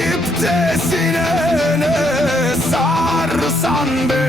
Deyip de sinene sarsan beni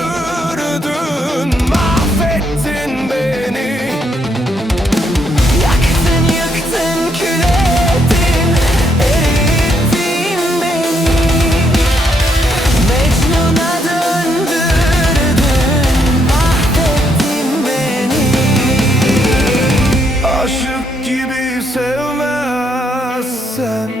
sun.